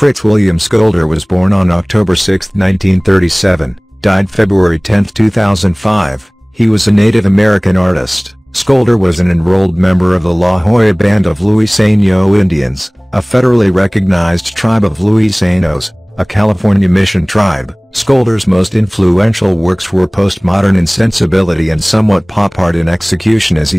Fritz William Scholder was born on October 6, 1937, died February 10, 2005. He was a Native American artist. Scholder was an enrolled member of the La Jolla Band of Luiseno Indians, a federally recognized tribe of Luisenos, a California mission tribe. Scholder's most influential works were postmodern in sensibility and somewhat pop art in execution as he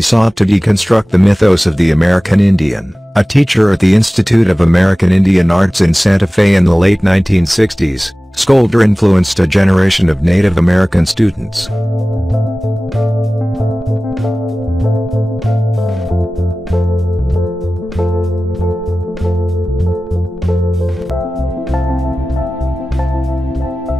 sought to deconstruct the mythos of the American Indian. A teacher at the Institute of American Indian Arts in Santa Fe in the late 1960s, Scholder influenced a generation of Native American students.